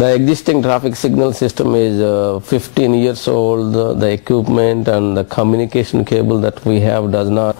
The existing traffic signal system is uh, 15 years old. The, equipment and the communication cable that we have does not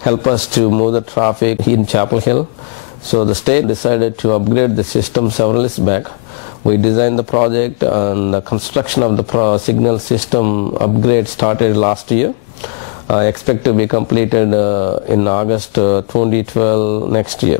help us to move the traffic in Chapel Hill. So the state decided to upgrade the system several years back. We designed the project and the construction of the signal system upgrade started last year. I expect to be completed uh, in August uh, 2012 next year.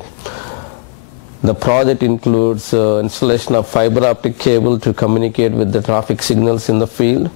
The project includes uh, installation of fiber optic cable to communicate with the traffic signals in the field,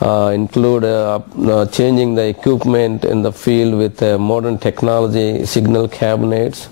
uh, include uh, uh, changing the equipment in the field with uh, modern technology signal cabinets.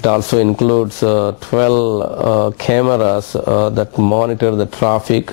It also includes uh, 12 uh, cameras that monitor the traffic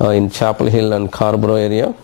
in Chapel Hill and Carrboro area.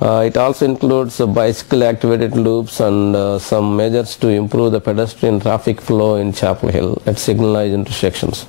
Uh, it also includes uh, bicycle activated loops and uh, some measures to improve the pedestrian traffic flow in Chapel Hill at signalized intersections.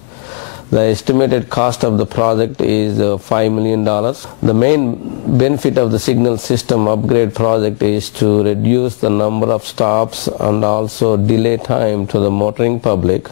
The estimated cost of the project is uh, $5 million. The main benefit of the signal system upgrade project is to reduce the number of stops and also delay time to the motoring public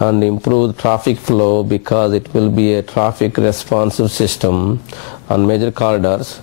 and improve traffic flow because it will be a traffic responsive system on major corridors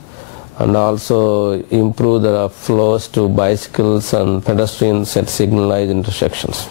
and also improve the flows to bicycles and pedestrians at signalized intersections.